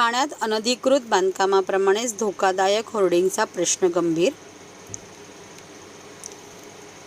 ठाण्यात अनधिकृत बांधकामाप्रमाणेच धोकादायक होर्डिंगचा प्रश्न गंभीर.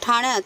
ठाण्यात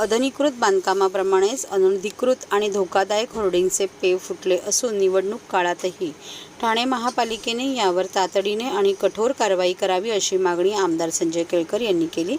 अनधिकृत बांधकामाप्रमाणेच अनधिकृत आणि धोकादायक होर्डिंगचे पेव फुटले असून निवडणूक काळातही ठाणे महापालिकेने यावर तातडीने आणि कठोर कारवाई करावी अशी मागणी आमदार संजय केळकर यांनी केली.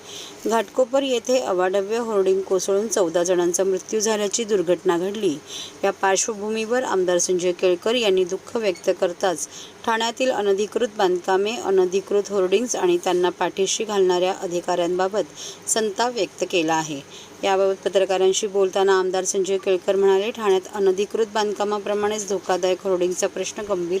घाटकोपर येथे अवाढव्य होर्डिंग कोसळून चौदा जणांचा मृत्यू झाल्याची दुर्घटना घडली. या पार्श्वभूमीवर आमदार संजय केळकर यांनी दुःख व्यक्त करताच ठाण्यातील अनधिकृत बांधकामे अनधिकृत होर्डिंग्ज आणि त्यांना पाठीशी घालणाऱ्या अधिकाऱ्यांबाबत संताप व्यक्त केला आहे. याबाबत पत्रकारांशी बोलताना आमदार संजय केळकर म्हणाले ठाण्यात अनधिकृत बांधकामाप्रमाणेच धोकादायक होर्डिंगचा प्रश्न गंभीर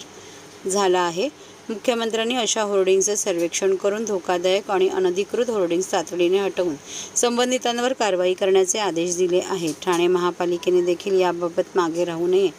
झाला आहे. मुख्यमंत्र्यांनी अशा होर्डिंगचे सर्वेक्षण करून धोकादायक आणि अनधिकृत होर्डिंग्स तातडीने हटवून संबंधितांवर कारवाई करण्याचे आदेश दिले आहेत. ठाणे महापालिकेने देखील याबाबत मागे राहू नये.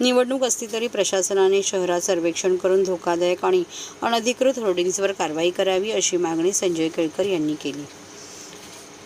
निवडणूक असली तरी प्रशासनाने शहरात सर्वेक्षण करून धोकादायक आणि अनधिकृत होर्डिंग्सवर कारवाई करावी अशी मागणी संजय केळकर यांनी केली.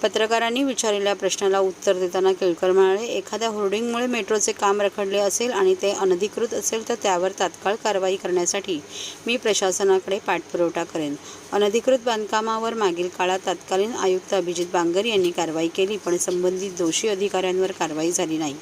पत्रकारांनी विचारलेल्या प्रश्नाला उत्तर देताना केळकर म्हणाले एखाद्या होर्डिंगमुळे मेट्रोचे काम रखडले असेल आणि ते अनधिकृत असेल तर त्यावर तात्काळ कारवाई करण्यासाठी मी प्रशासनाकडे पाठपुरवठा करेन. अनधिकृत बांधकामावर मागील काळात तत्कालीन आयुक्त अभिजित बांगर यांनी कारवाई केली पण संबंधित दोषी अधिकाऱ्यांवर कारवाई झाली नाही.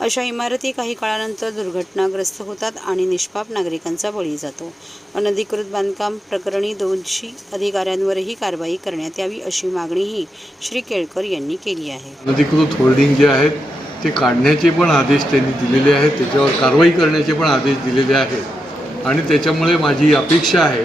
अशा इमारती काही काळानंतर दुर्घटनाग्रस्त होतात आणि निष्पाप नागरिकांचा बळी जातो. अनधिकृत बांधकाम प्रकरणी दोनशे अधिकाऱ्यांवरही कारवाई करण्यात यावी अशी मागणीही श्री केळकर यांनी केली आहे. अनधिकृत होल्डिंग जे आहेत ते काढण्याचे पण आदेश त्यांनी दिलेले आहेत त्याच्यावर कारवाई करण्याचे पण आदेश दिलेले आहेत. आणि त्याच्यामुळे माझी अपेक्षा आहे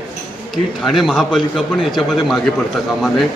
की ठाणे महापालिका पण याच्यामध्ये मागे पडता कामा नये.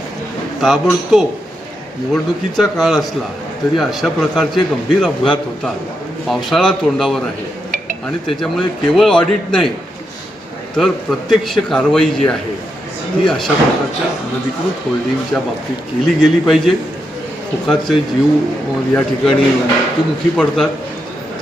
ताबडतोब निवडणुकीचा काळ असला तरी अशा प्रकारचे गंभीर अपघात होतात. पावसाळा तोंडावर आहे आणि त्याच्यामुळे केवळ ऑडिट नाही तर प्रत्यक्ष कारवाई जी आहे ती अशा प्रकारच्या अनधिकृत होल्डिंगच्या बाबतीत केली गेली पाहिजे. फुकाचे जीव या ठिकाणी मृत्युमुखी पडतात.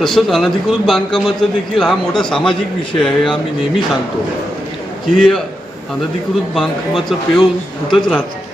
तसंच अनधिकृत बांधकामाचं देखील हा मोठा सामाजिक विषय आहे. आम्ही नेहमी सांगतो की अनधिकृत बांधकामाचं पेव फुटत राहतं.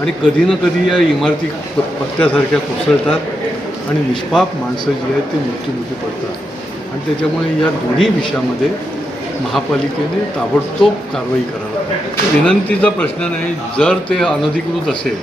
आणि कधी ना कधी या इमारती प- पत्त्यासारख्या कोसळतात आणि निष्पाप माणसं जी आहेत ते मृत्युमुखी पडतात. आणि त्याच्यामुळे या दोन्ही विषयामध्ये महापालिकेने ताबडतोब कारवाई करावी. विनंतीचा प्रश्न नाही जर ते अनधिकृत असेल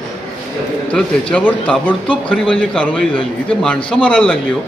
तर त्याच्यावर ताबडतोब खरी म्हणजे कारवाई झाली. ते माणसं मारायला लागली हो.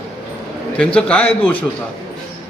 त्यांचं काय दोष होता?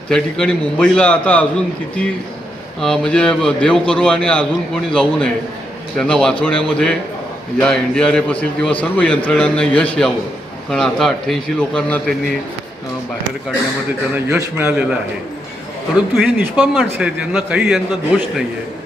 त्या ठिकाणी मुंबईला आता अजून किती म्हणजे देव करो आणि अजून कोणी जाऊ नये त्यांना वाचवण्यामध्ये या एन डी आर एफ असेल किंवा सर्व यंत्रणांना यश यावं. कारण आता अठ्ठ्याऐंशी लोकांना त्यांनी बाहेर काढण्यामध्ये त्यांना यश मिळालेलं आहे. परंतु ही निष्पाप माणसं आहेत यांना काही यांचा दोष नाही आहे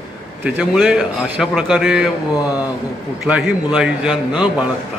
त्याच्यामुळे अशा प्रकारे कुठलाही कुठलाही मुलाहिजा न बाळगता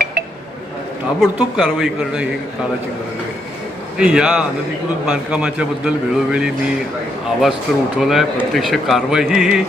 ताबडतोब कारवाई करणं ही काळाची गरज आहे. या अनधिकृत बांधकामाच्याबद्दल वेळोवेळी मी आवाज तर उठवला आहे प्रत्यक्ष कारवाईही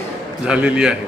झालेली आहे.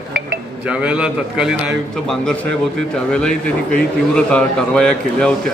ज्यावेळेला तत्कालीन आयुक्त बांगरसाहेब होते त्यावेळेलाही त्यांनी काही तीव्र कारवाया केल्या होत्या.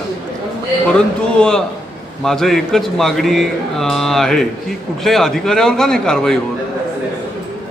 परंतु माझं एकच मागणी आहे की कुठल्याही अधिकाऱ्यावर का नाही कारवाई होत?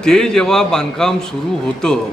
ते जेव्हा बांधकाम सुरू होतं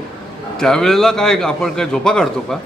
त्यावेळेला काय आपण काय झोपा काढतो का?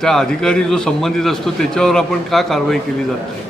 त्या अधिकारी जो संबंधित असतो त्याच्यावर आपण का कारवाई केली जात नाही?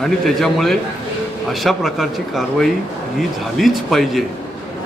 आणि त्याच्यामुळे अशा प्रकारची कारवाई ही झालीच पाहिजे.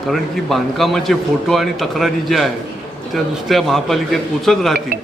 कारण की बांधकामाचे फोटो आणि तक्रारी ज्या आहेत त्या नुसत्या महापालिकेत पोचत राहतील.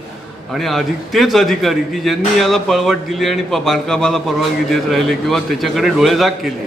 आणि अधिक तेच अधिकारी की ज्यांनी याला पळवाट दिली आणि प बांधकामाला परवानगी देत राहिले किंवा त्याच्याकडे डोळेझाक केली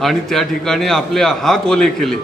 आणि त्या ठिकाणी आपले हात ओले केले.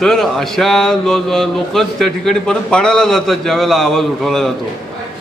तर अशा लो लोकच त्या ठिकाणी परत पाडायला जातात ज्यावेळेला आवाज उठवला जातो.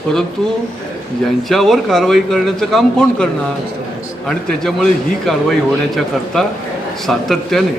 परंतु यांच्यावर कारवाई करण्याचं काम कोण करणार? आणि त्याच्यामुळे ही कारवाई होण्याच्या करता सातत्याने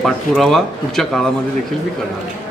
पाठपुरावा पुढच्या काळामध्ये देखील मी करणार